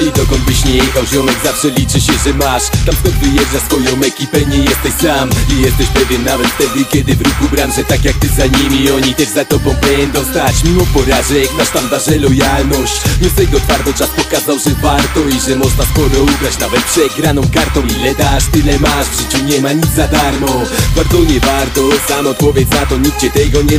I dokąd byś nie jechał ziomek zawsze liczy się, że masz. Tam skąd wyjeżdżasz swoją ekipę nie jesteś sam. I jesteś pewien nawet wtedy kiedy w ruchu branże Tak jak ty za nimi oni też za tobą będą stać. Mimo porażek na sztandarze lojalność Wniosek go twardo czas pokazał, że warto I że można sporo ugrać. Nawet przegraną kartą Ile dasz tyle masz. W życiu nie ma nic za darmo. Warto nie warto sam odpowiedz za to. Nikt cię tego nie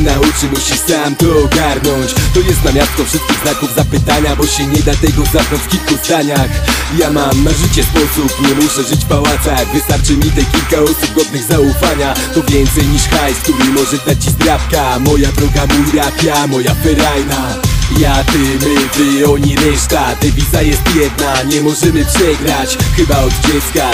nauczy musisz sam to ogarnąć. To jest namiastko wszystkich znaków zapytania Bo się nie da tego zamknąć w kilku Ja mam na życie sposób Nie muszę żyć w pałacach. Wystarczy mi te kilka osób godnych zaufania. To więcej niż hajs, który może dać ci zdrabka. Moja droga, mój rap, ja, moja ferajna ja, ty, my, wy, oni, reszta. Dewiza jest jedna, nie możemy przegrać. Chyba od dziecka,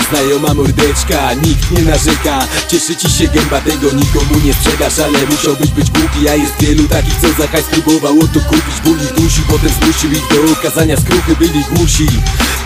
znajoma mordeczka. Nikt nie narzeka, cieszy ci się gęba Tego nikomu nie sprzedasz, ale musiałbyś być głupi. A jest wielu takich, co za hajs próbowało to kupić. Ból ich dusił, potem zmusił ich do okazania skruchy Byli głusi,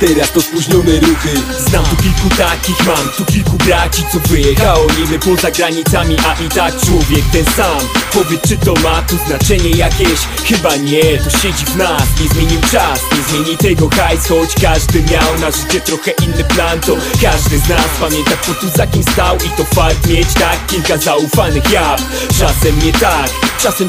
teraz to spóźnione ruchy. Znam tu kilku takich, mam tu kilku braci Co wyjechało niby poza granicami A i tak człowiek ten sam. Powiedz czy to ma tu znaczenie jakieś? Chyba nie, to siedzi w nas Nie zmienił czas, nie zmieni tego hajs Choć każdy miał na życie trochę inny plan To każdy z nas pamięta kto tu za kim stał I to fakt mieć tak kilka zaufanych jab. Czasem nie tak, czasem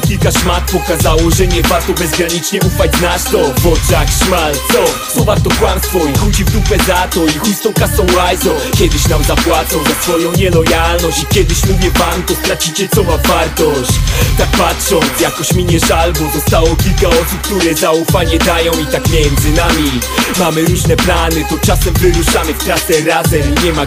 kilka szmat Pokazało, że nie warto bezgranicznie ufać Znasz to. W oczach szmal Co? Słowa to kłamstwo i chuj w dupę za to? I chuj z tą kasą łajzą Kiedyś nam zapłacą za swoją nielojalność I kiedyś mówię wam to stracicie co ma wartość. Tak patrząc jakoś mi nie żal Bo zostało kilka osób, które zaufanie dają I tak między nami. Mamy różne plany, to czasem wyruszamy w trasę razem. I nie ma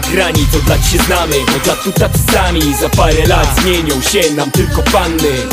granic, od lat się znamy Od lat tu tacy sami Za parę lat zmienią się nam tylko panny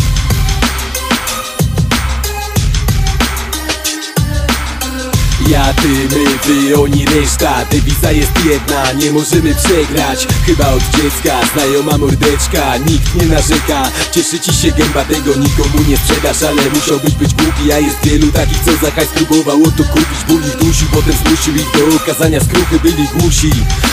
Ja, ty, my, wy, oni, reszta. Dewiza jest jedna, nie możemy przegrać. Chyba od dziecka, znajoma mordeczka Nikt nie narzeka, cieszy ci się gęba Tego nikomu nie sprzedasz, ale musiałbyś być głupi. A jest wielu takich, co za hajs próbowało to kupić. Ból ich dusił, potem zmusił ich do okazania skruchy Byli głusi,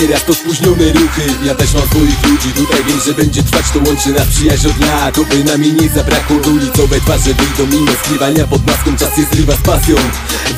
teraz to spóźnione ruchy. Ja też mam swoich ludzi, tutaj wiem, że będzie trwać To łączy nas przyjaźń od lat Oby nami nie zabrakło ulicowe twarze. Wyjdą mimo skrywania pod maską. Czas je zrywa z pasją.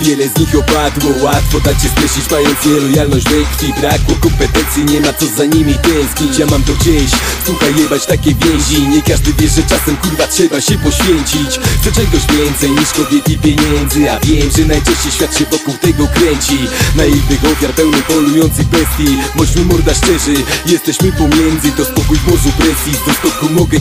Wiele z nich opadło, łatwo dać się skreślić Mając nielojalność. We krwi Brakło kompetencji, nie ma co za nimi tęsknić. Ja mam to gdzieś, słuchaj jebać takie więzi. Nie każdy wie, że czasem kurwa trzeba się poświęcić. Chcę czegoś więcej niż kobiet i pieniędzy. A wiem, że najczęściej świat się wokół tego kręci. Naiwnych ofiar pełny polujących bestii Bądźmy morda szczerzy, jesteśmy pomiędzy To spokój w morzu presji, z doskoku mogę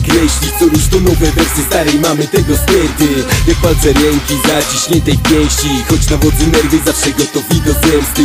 kreślić Co już to nowe wersy starej. Mamy tego sterty Jak palce ręki zaciśniętej pięści. Choć na wodzy nerwy zawsze gotowi do zemsty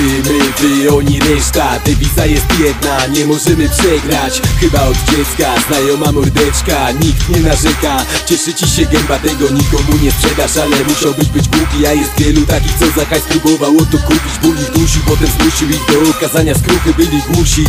ty, my, wy, oni, reszta Dewiza jest jedna, nie możemy przegrać Chyba od dziecka, znajoma mordeczka Nikt nie narzeka, cieszy ci się gęba Tego nikomu nie sprzedasz, ale musiałbyś być głupi. A jest wielu takich, co za hajs próbowało to kupić. Ból ich dusił, potem zmusił ich do okazania skruchy Byli głusi,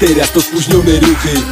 teraz to spóźnione ruchy